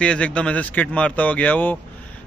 तेज एकदम ऐसे स्किट मारता हुआ गया वो,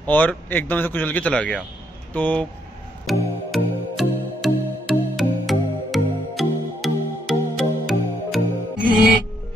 और एकदम ऐसे कुचल के चला गया। तो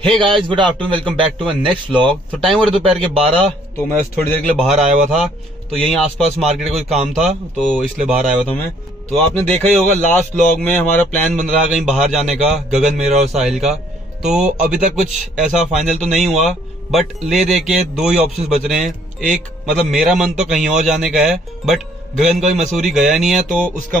hey guys good afternoon welcome back to my next vlog तो टाइम हो रहा दोपहर के 12 तो मैं थोड़ी देर के लिए बाहर आया हुआ था। तो यहीं आसपास मार्केट का कोई काम था तो इसलिए बाहर आया हुआ था मैं। तो आपने देखा ही होगा लास्ट व्लॉग में हमारा प्लान बन रहा है कहीं बाहर जाने का गगन मेरा और साहिल का। तो अभी तक कुछ ऐसा फाइनल तो नहीं हुआ बट ले दे के दो ही ऑप्शंस बच रहे हैं। एक मतलब मेरा मन तो कहीं और जाने का है बट गगन कभी मसूरी गया नहीं है तो उसका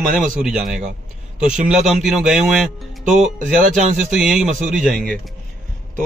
मन है मसूरी जाने का। तो शिमला तो हम तीनों गए हुए हैं तो ज़्यादा चांसेस तो ये है कि मसूरी जाएँगे। तो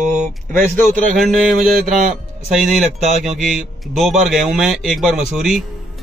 वैसे तो उत्तराखंड में मुझे इतना सही नहीं लगता, क्योंकि दो बार गया हूँ मैं, एक बार मसूरी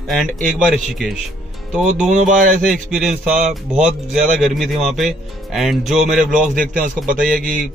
एंड एक बार ऋषिकेश। तो दोनों बार ऐसे एक्सपीरियंस था, बहुत ज़्यादा गर्मी थी वहाँ पे एंड जो मेरे ब्लॉग्स देखते हैं उसको पता ही है कि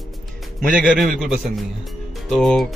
मुझे गर्मी बिल्कुल पसंद नहीं है। तो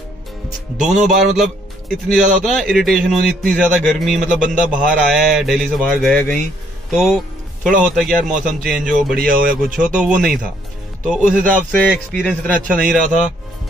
दोनों बार मतलब इतनी ज़्यादा होता है ना इरिटेशन होनी, इतनी ज़्यादा गर्मी मतलब बंदा बाहर आया है, दिल्ली से बाहर गया कहीं तो थोड़ा होता है कि यार मौसम चेंज हो, बढ़िया हो या कुछ हो तो वो नहीं था। तो उस हिसाब से एक्सपीरियंस इतना अच्छा नहीं रहा था।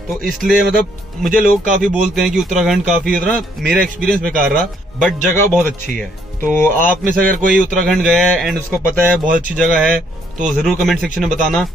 तो इसलिए मतलब मुझे लोग काफ़ी बोलते हैं कि उत्तराखंड काफ़ी उतना मेरा एक्सपीरियंस बेकार रहा बट जगह बहुत अच्छी है। तो आप में से अगर कोई उत्तराखंड गया है एंड उसको पता है बहुत अच्छी जगह है तो ज़रूर कमेंट सेक्शन में बताना।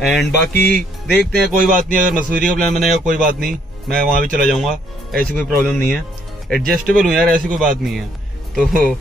एंड बाकी देखते हैं, कोई बात नहीं, अगर मसूरी का प्लान बनेगा, कोई बात नहीं। मैं वहाँ भी चला जाऊँगा। ऐसी कोई प्रॉब्लम नहीं है। एडजस्टेबल हूँ यार, ऐसी कोई बात नहीं है। तो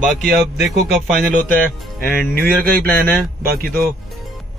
बाकी अब देखो कब फाइनल होता है। एंड न्यू ईयर का ही प्लान है। बाकी तो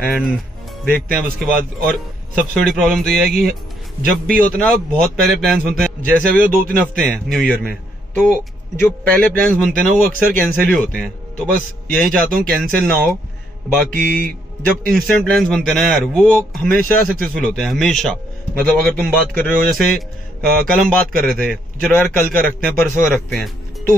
एंड देखते हैं अब उसके बाद। और सबसे बड़ी प्रॉब्लम तो ये है कि जब भी होता ना, बहुत पहले प्लान्स बनते हैं। जैसे अभी वो दो तीन हफ़्ते हैं न्यू ईयर में। तो जो पहले प्लान्स बनते हैं ना, वो अक्सर कैंसिल ही होते हैं। तो बस यही चाहता हूँ कैंसिल ना हो। बाकी जब इंस्टेंट प्लान बनते ना यार वो हमेशा सक्सेसफुल होते हैं हमेशा। मतलब अगर तुम बात कर रहे हो जैसे आ, कल हम बात कर रहे थे चलो यार कल का रखते हैं परसों का रखते हैं तो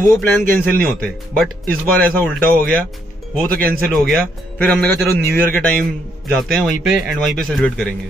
वो प्लान कैंसिल नहीं होते। बट इस बार ऐसा उल्टा हो गया वो तो कैंसिल हो गया फिर हमने कहा चलो न्यू ईयर के टाइम जाते हैं वहीं पे एंड वहीं पे सेलिब्रेट करेंगे।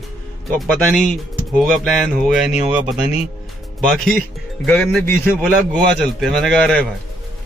तो अब पता नहीं होगा प्लान होगा या नहीं होगा पता नहीं। बाकी गगन ने बीच में बोला गोवा चलते हैं। मैंने कहा अरे भाई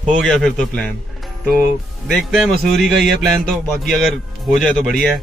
हो गया फिर तो प्लान तो देखते हैं, मसूरी का ये प्लान तो। बाकी अगर हो जाए तो बढ़िया है।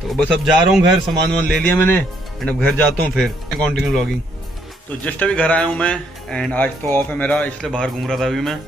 तो बस अब जा रहा हूँ घर, सामान वामान ले लिया मैंने एंड अब घर जाता हूँ फिर। कंटिन्यू ब्लॉगिंग तो जस्ट अभी घर आया हूँ मैं एंड आज तो ऑफ़ है मेरा, इसलिए बाहर घूम रहा था अभी मैं।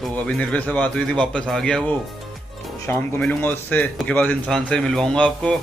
तो अभी निर्भय से बात हुई थी, वापस आ गया वो। तो शाम को मिलूँगा उससे, उसके बाद इंसान से मिलवाऊँगा आपको,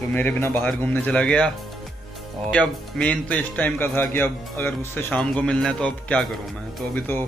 जो मेरे बिना बाहर घूमने चला गया। और अब मेन तो इस टाइम का था कि अब अगर उससे शाम को मिलना है तो अब क्या करूँ मैं? तो अभी तो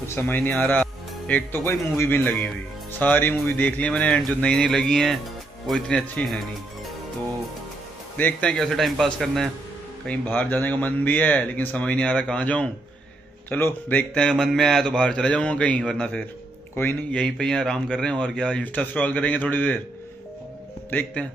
कुछ समझ नहीं आ रहा। एक तो कोई मूवी भी नहीं लगी हुई। सारी मूवी देख ली मैंने एंड जो नई नई लगी हैं, वो इतनी अच्छी है नहीं। तो देखते हैं कैसे टाइम पास करना है। कहीं बाहर जाने का मन भी है, लेकिन समझ नहीं आ रहा कहाँ जाऊँ। चलो, देखते हैं, मन में आया तो बाहर चला जाऊँगा कहीं, वरना फिर। कोई नहीं, यहीं पे ही आराम कर रहे हैं, और क्या इंस्टा स्क्रॉल करेंगे थोड़ी देर। देखते हैं।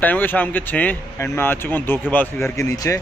टाइम हो गया शाम के छः एंड मैं आ चुका हूँ धोखेबाज के घर के नीचे।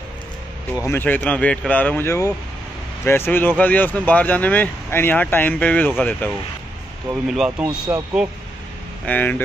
तो हमेशा इतना वेट करा रहा है मुझे वो। वैसे भी धोखा दिया उसने बाहर जाने में एंड यहाँ टाइम पे भी धोखा देता है वो। तो अभी मिलवाता हूँ उससे आपको एंड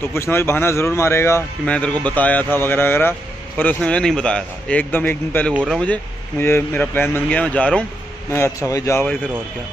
तो कुछ ना कुछ बहाना ज़रूर मारेगा कि मैंने तेरे को बताया था वगैरह वगैरह, पर उसने मुझे नहीं बताया था। एकदम एक दिन पहले बोल रहा मुझे मुझे मेरा प्लान बन गया, मैं जा रहा हूँ। मैं अच्छा भाई, जा भाई, फिर और क्या।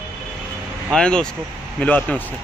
आए दोस्त को, मिलवाते हैं उससे।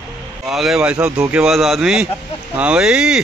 आ गए भाई साहब, धोखेबाज आदमी। हाँ भाई।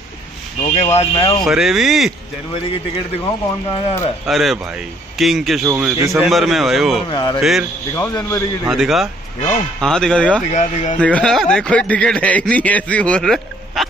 धोखेबाज मैं हूँ। फरेबी। जनवरी की टिकट दिखाऊँ कौन कहाँ जा रहा है? अरे भाई किंग के शो में दिसंबर में भाई वो। फिर? दिखाऊँ जनवरी की हाँ दिखा। दिखाऊँ? हाँ दिखा दिखा। दिखा दिखा दिखा। देखो। टिकट है ही नहीं ऐसी हो रहा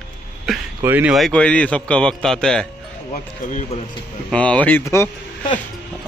कोई नहीं भाई कोई नहीं सबका वक्त आता है। वक्त कभी भी बदल सकता है। हाँ वही तो।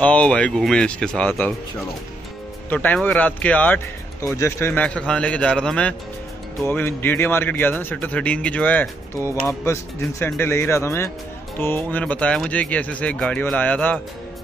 आओ भाई घूमे इसके साथ अब चलो। तो टाइम हो गया रात के आठ तो जस्ट अभी मैक्स का खाना लेके जा रहा था मैं। तो अभी डी मार्केट गया था ना सेक्टर थर्टीन की जो है तो वहाँ बस जिनसे अंडे ले ही रहा था मैं तो उन्होंने बताया मुझे कि ऐसे ऐसे गाड़ी वाला आया था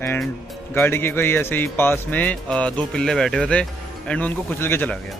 एंड गाड़ी के कोई ऐसे ही पास में दो पिल्ले बैठे हुए थे एंड उनको कुचल के चला गया।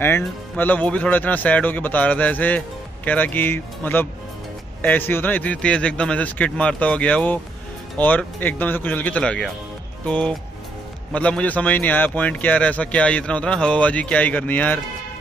एंड मतलब वो भी थोड़ा इतना सैड होके बता रहा था ऐसे, कह रहा कि मतलब ऐसी होता ना, इतनी तेज एकदम ऐसे स्किट मारता हुआ गया वो, और एकदम ऐसे कुचल के चला गया। तो मतलब मुझे समझ नहीं आया पॉइंट क्या है, ऐसा क्या इतना होता ना हवाबाजी क्या ही करनी यार,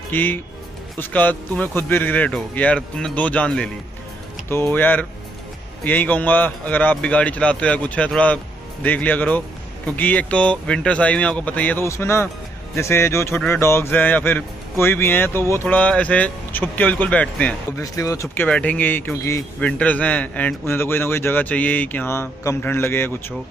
कि उसका तुम्हें खुद भी रिग्रेट हो कि यार तुमने दो जान ले ली। तो यार, यही कहूँगा, अगर आप भी गाड़ी चलाते हो या कुछ है, थोड़ा देख लिया करो। क्योंकि एक तो विंटर्स आई हुई हैं आपको पता ही है तो उसमें ना, जैसे जो छोटे छोटे डॉग्स हैं या फिर कोई भी हैं तो वो थोड़ा ऐसे छुप के बिल्कुल बैठते हैं। ऑब्वियसली वो तो छुप के बैठेंगे ही, क्योंकि विंटर्स हैं एंड उन्हें तो कोई ना कोई जगह चाहिए ही कि हाँ कम ठंड लगे या कुछ हो।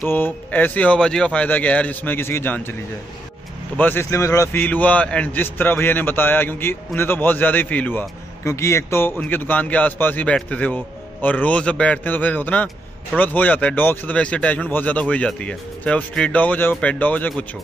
तो ऐसी हवाबाजी का फ़ायदा क्या है जिसमें किसी की जान चली जाए? तो बस इसलिए मैं थोड़ा फील हुआ एंड जिस तरह भैया ने बताया, क्योंकि उन्हें तो बहुत ज़्यादा ही फील हुआ। क्योंकि एक तो उनके दुकान के आसपास ही बैठते थे वो, और रोज़ जब बैठते हैं तो फिर होता ना, थोड़ा हो जाता है। डॉग से तो वैसे अटैचमेंट बहुत ज़्यादा हो ही जाती है। चाहे वो स्ट्रीट डॉग हो, चाहे वो पेट डॉग हो, चाहे कुछ हो।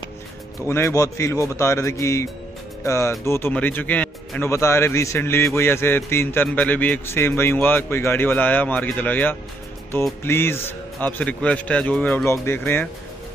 तो उन्हें भी बहुत फील वो बता रहे थे कि दो तो मर चुके हैं। एंड वो बता रहे रिसेंटली भी कोई ऐसे तीन चार पहले भी एक सेम वही हुआ, कोई गाड़ी वाला आया, मार के चला गया। तो प्लीज़ आपसे रिक्वेस्ट है, जो भी मेरा ब्लॉग देख रहे हैं,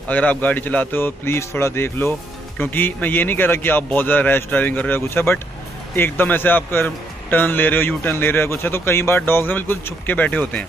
अगर आप गाड़ी चलाते हो प्लीज़ थोड़ा देख लो। क्योंकि मैं ये नहीं कह रहा कि आप बहुत ज़्यादा रैश ड्राइविंग कर रहे हो कुछ है बट एकदम ऐसे आप कर टर्न ले रहे हो यू टर्न ले रहे हो कुछ है तो कई बार डॉग्स बिल्कुल छुप के बैठे होते हैं।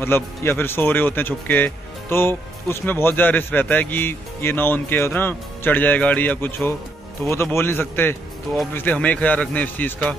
मतलब या फिर सो रहे होते हैं छुप के तो उसमें बहुत ज़्यादा रिस्क रहता है कि ये ना उनके होता ना चढ़ जाए गाड़ी या कुछ हो। तो वो तो बोल नहीं सकते। तो ऑब्वियसली हमें ख्याल रखना है इस चीज़ का।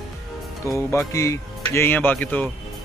तो बाकी यही है, बाकी तो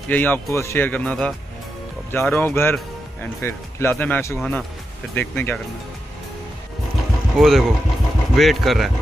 यही आपको बस शेयर करना था। तो अब जा रहा हूँ घर एंड फिर खिलाते हैं मैक्स को खाना। फिर देखते हैं क्या करना है। वो देखो। वेट कर रहा है।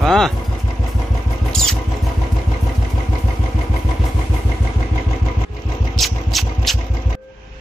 हाँ।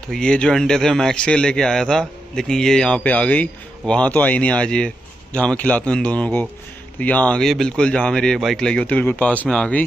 तो ये जो अंडे थे मैक्स से लेके आया था, लेकिन ये यहाँ पे आ गई। वहाँ तो आई नहीं आज ये, जहाँ मैं खिलाता हूँ इन दोनों को। तो यहाँ आ गई, बिल्कुल जहाँ मेरी बाइक लगी होती, बिल्कुल पास में आ गई।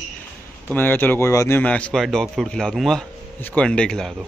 तो मैंने कहा, चलो, कोई बात नहीं मैक्स को आज डॉग फ़ूड खिला दूँगा। इसको अंडे खिला दो।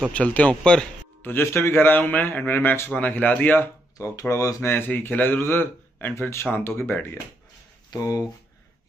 तो अब चलते हैं ऊपर। तो जस्ट अभी घर आया हूँ मैं एंड मैंने मैक्स को खाना खिला दिया। तो अब थोड़ा बहुत उसने ऐसे ही खेला इधर उधर एंड फिर शांत होकर बैठ गया। तो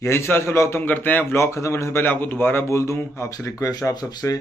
यहीं से आज का ब्लॉग तो हम करते हैं। ब्लॉग खत्म करने से पहले आपको दोबारा बोल दूँ, आपसे रिक्वेस्ट है आप सबसे,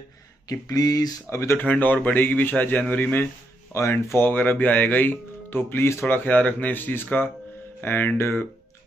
कि प्लीज़ अभी तो ठंड और बढ़ेगी भी शायद जनवरी में और एंड फॉग वगैरह भी आएगा ही। तो प्लीज़ थोड़ा ख्याल रखना इस चीज़ का। एंड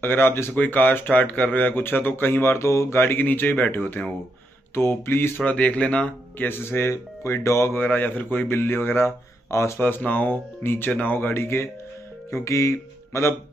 अगर आप जैसे कोई कार स्टार्ट कर रहे हो या कुछ है तो कई बार तो गाड़ी के नीचे ही बैठे होते हैं वो। तो प्लीज़ थोड़ा देख लेना कि ऐसे से कोई डॉग वगैरह या फिर कोई बिल्ली वगैरह आसपास ना हो, नीचे ना हो गाड़ी के, क्योंकि मतलब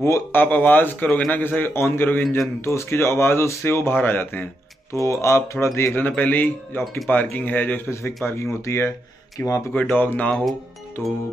वो आप आवाज़ करोगे ना कैसे ऑन करोगे इंजन तो उसकी जो आवाज़ उससे वो बाहर आ जाते हैं। तो आप थोड़ा देख लेना पहले ही, जो आपकी पार्किंग है, जो स्पेसिफिक पार्किंग होती है, कि वहाँ पे कोई डॉग ना हो तो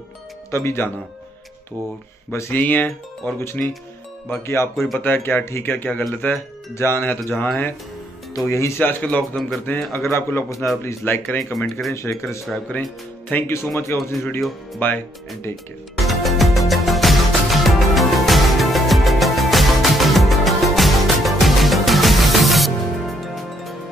तभी जाना। तो बस यही है, और कुछ नहीं। बाकी आपको ही पता है क्या ठीक है, क्या गलत है। जान है तो जहाँ है। तो यहीं से आज का ब्लॉग खत्म करते हैं। अगर आपको ब्लॉग पसंद आया प्लीज़ लाइक करें कमेंट करें शेयर करें सब्सक्राइब करें। Thank you so much for watching video bye and take care